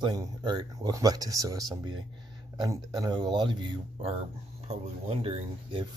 thing, all right, welcome back to SOS MBA. And I know a lot of you are probably wondering if,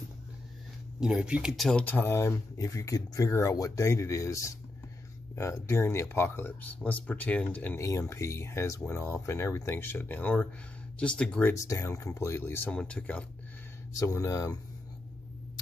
you know, if you could tell time, if you could figure out what date it is uh, during the apocalypse. Let's pretend an EMP has went off and everything's shut down, or just the grid's down completely. Someone took out, someone um,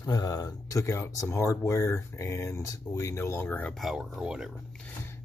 uh, took out some hardware and we no longer have power or whatever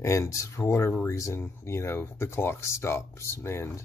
and for whatever reason, you know, the clock stops and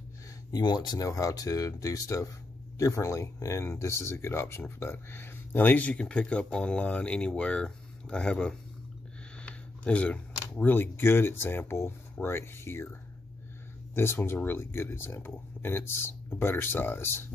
you want to know how to do stuff differently, and this is a good option for that. Now, these you can pick up online anywhere. I have a, there's a really good example right here. This one's a really good example, and it's a better size.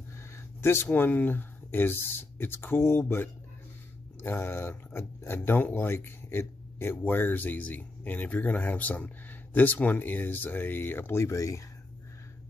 This one is, it's cool, but uh, I, I don't like it it wears easy. And if you're going to have some, this one is a, I believe a, I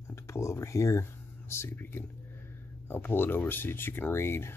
have to pull over here. Let's see if you can, I'll pull it over so that you can read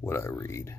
what I read.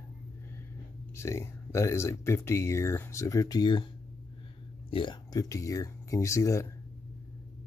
See, that is a 50 year, is it 50 year? Yeah, 50 year. Can you see that?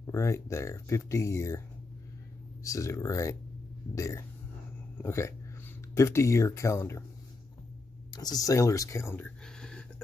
Right there, 50 year. This is it right there. Okay, 50 year calendar. It's a sailor's calendar.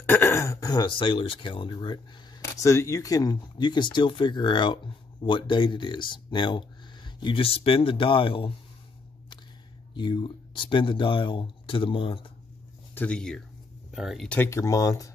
sailor's calendar, right? So that you can you can still figure out what date it is. Now, you just spin the dial. You spin the dial to the month, to the year. All right, you take your month,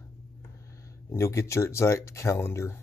and you'll get your exact calendar.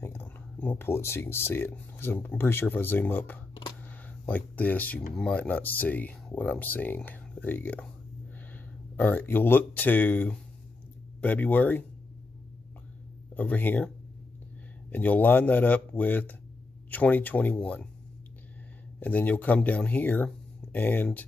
Hang on, I'm gonna pull it so you can see it because I'm, I'm pretty sure if I zoom up like this, you might not see what I'm seeing. There you go. All right, you'll look to February over here, and you'll line that up with 2021. And then you'll come down here, and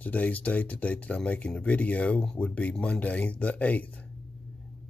today's date, the date that I'm making the video, would be Monday the 8th.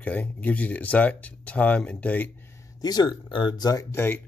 Okay, it gives you the exact time and date. These are, are exact date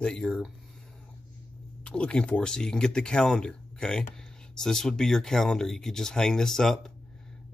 that you're looking for, so you can get the calendar. Okay, so this would be your calendar. You could just hang this up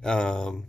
um,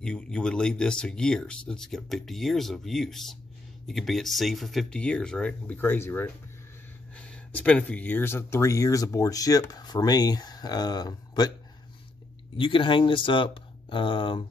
you you would leave this for years. It's got 50 years of use. You could be at sea for 50 years, right? It'd be crazy, right? It's been a few years, uh, three years aboard ship for me. Uh, but you can hang this up um,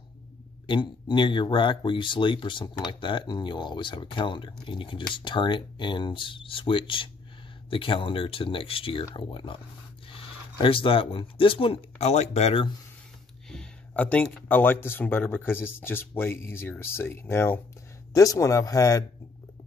in near your rack where you sleep or something like that, and you'll always have a calendar. And you can just turn it and switch the calendar to next year or whatnot. There's that one. This one I like better I think I like this one better because it's just way easier to see. Now, this one I've had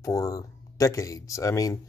for decades. I mean,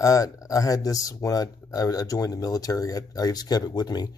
I I had this when I I, joined the military. I, I just kept it with me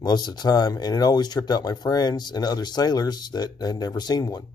most of the time, and it always tripped out my friends and other sailors that had never seen one.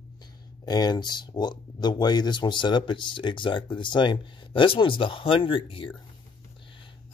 And well, the way this one's set up, it's exactly the same. Now, this one's the hundred year.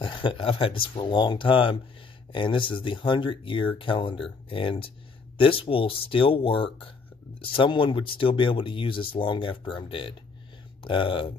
I've had this for a long time, and this is the hundred year calendar, and this will still work. Someone would still be able to use this long after I'm dead. Uh,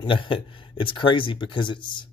it's crazy because it's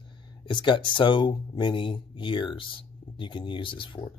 it's got so many years you can use this for.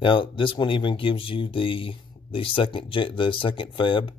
Now this one even gives you the the second the second Feb.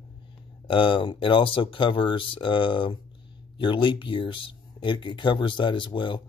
Um, it also covers uh, your leap years. It, it covers that as well.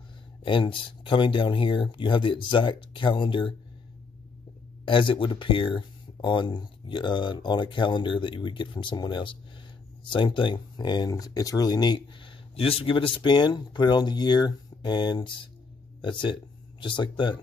And coming down here, you have the exact calendar as it would appear on uh, on a calendar that you would get from someone else. Same thing, and it's really neat. You just give it a spin, put it on the year, and that's it. Just like that.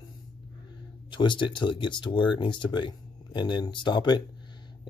Twist it till it gets to where it needs to be, and then stop it,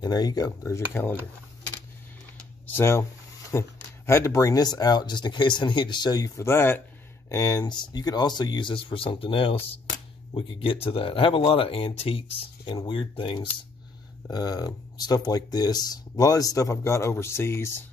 and there you go. There's your calendar. So, I had to bring this out just in case I need to show you for that. And you could also use this for something else we could get to that. I have a lot of antiques and weird things, uh, stuff like this. A lot of stuff I've got overseas,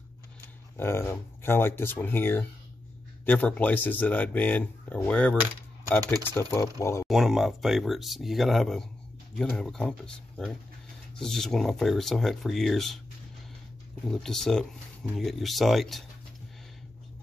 uh, kind of like this one here. Different places that I'd been or wherever I picked stuff up. While one of my favorites, you gotta have a you gotta have a compass, right? This is just one of my favorites I've had for years. You lift this up, and you get your sight,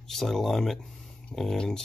sight alignment, and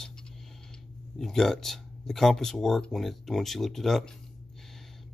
you've got the compass will work when it once you lift it up.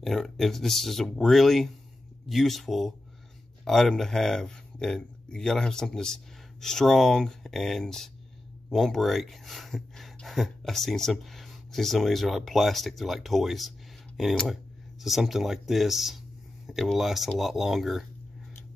And if this is a really useful item to have, and you got to have something that's strong and won't break. I've seen some, seen some of these are like plastic. They're like toys. Anyway, so something like this, it will last a lot longer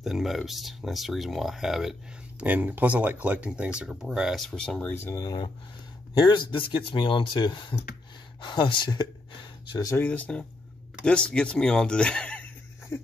than most. That's the reason why I have it. And plus I like collecting things that are brass for some reason. I don't know. Here's, this gets me onto, oh shit. Should I show you this now? This gets me onto the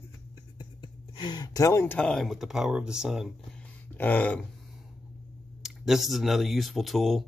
telling time with the power of the sun. Um, this is another useful tool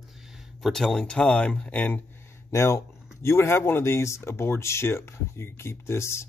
for telling time. And now you would have one of these aboard ship. You could keep this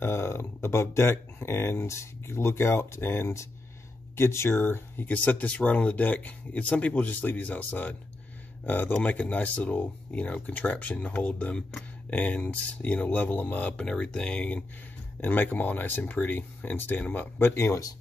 uh, above deck and you look out and get your, you can set this right on the deck. It, some people just leave these outside. Uh, they'll make a nice little, you know, contraption to hold them and, you know, level them up and everything and, and make them all nice and pretty and stand them up. But anyways,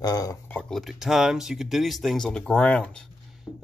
uh, apocalyptic times, you could do these things on the ground.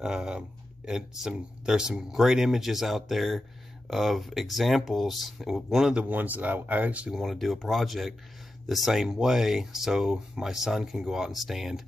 Uh, and some there's some great images out there of examples. One of the ones that I, I actually want to do a project the same way so my son can go out and stand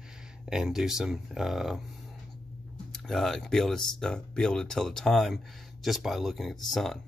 and do some uh, uh, be able to uh, be able to tell the time just by looking at the sun.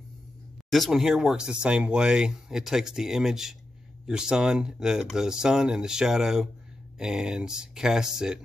This one here works the same way. It takes the image, your sun, the the sun and the shadow, and casts it,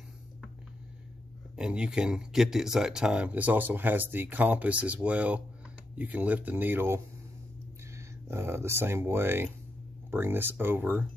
and you can get the exact time. This also has the compass as well. You can lift the needle uh, the same way. Bring this over,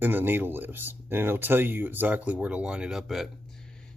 and the needle lifts, and it'll tell you exactly where to line it up at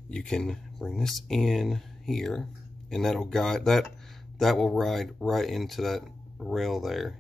you can bring this in here and that'll guide that that will ride right into that rail there.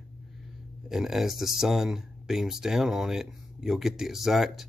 And as the sun beams down on it you'll get the exact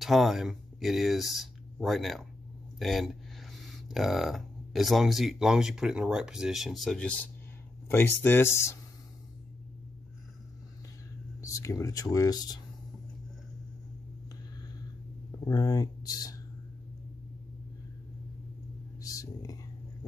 time it is right now. And uh, as long as you as long as you put it in the right position. So just face this. Let's give it a twist. Right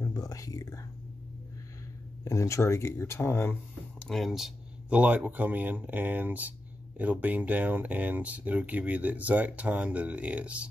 about here. And then try to get your time and the light will come in and it'll beam down and it'll give you the exact time that it is.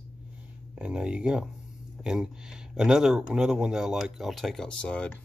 And there you go. And another another one that I like, I'll take outside.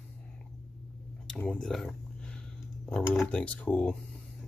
One that I I really think's cool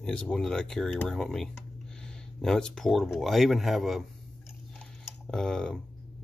is one that I carry around with me. Now it's portable. I even have a uh,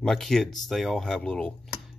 my kids. They all have little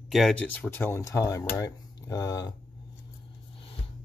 gadgets for telling time, right? Uh,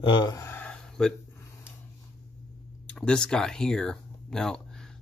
uh, but this guy here, now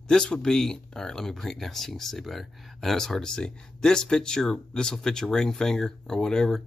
this would be, all right, let me bring it down so you can see better. I know it's hard to see. This fits your, this will fit your ring finger or whatever.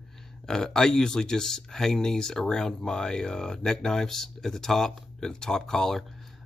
Uh, I usually just hang these around my uh, neck knives at the top, at the top collar.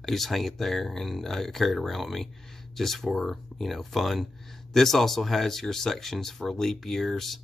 I just hang it there and I carry it around with me just for, you know, fun. This also has your sections for leap years,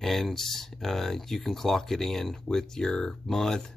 and uh, you can clock it in with your month.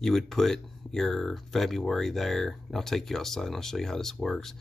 You would put your February there. I'll take you outside and I'll show you how this works.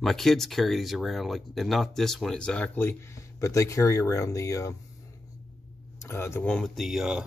My kids carry these around, like and not this one exactly, but they carry around the uh, uh, the one with the uh,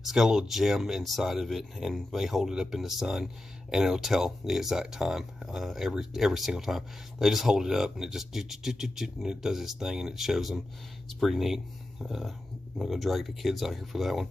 it's got a little gem inside of it, and they hold it up in the sun, and it'll tell the exact time uh, every every single time. They just hold it up, and it just and it does its thing, and it shows them. It's pretty neat. Uh, I'm not going to drag the kids out here for that one.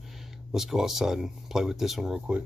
Let's go outside and play with this one real quick.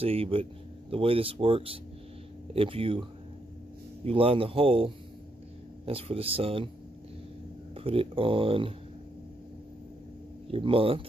See, but the way this works, if you you line the hole, that's for the sun, put it on your month,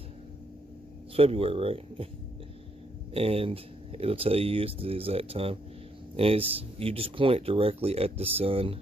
it's February, right? and it'll tell you the exact time. And it's, you just point it directly at the sun,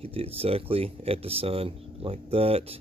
get it exactly at the sun, like that.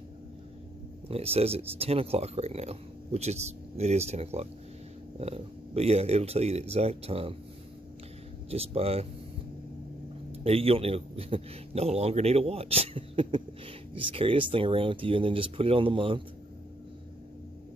And it says it's 10 o'clock right now, which is, it is 10 o'clock. Uh, but yeah, it'll tell you the exact time. just by you don't need a, no longer need a watch. just carry this thing around with you and then just put it on the month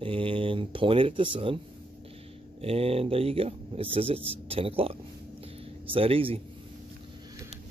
and point it at the sun. And there you go. It says it's 10 o'clock. It's that easy.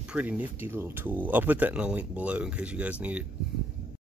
Pretty nifty little tool. I'll put that in a link below in case you guys need it.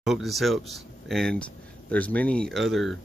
Hope this helps. And there's many other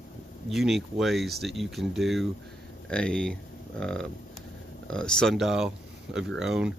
unique ways that you can do a, uh, a sundial of your own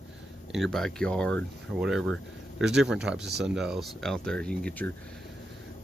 in your backyard or whatever. There's different types of sundials out there. You can get your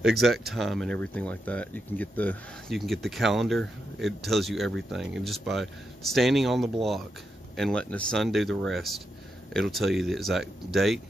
exact time and everything like that. You can get the you can get the calendar. It tells you everything, and just by standing on the block and letting the sun do the rest, it'll tell you the exact date,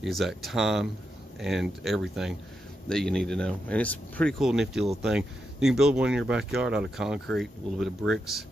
the exact time, and everything that you need to know. And it's a pretty cool, nifty little thing. You can build one in your backyard out of concrete, a little bit of bricks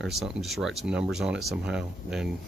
or something. Just write some numbers on it somehow, and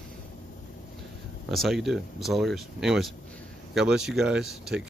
that's how you do it. That's all there is. Anyways, God bless you guys. Take care.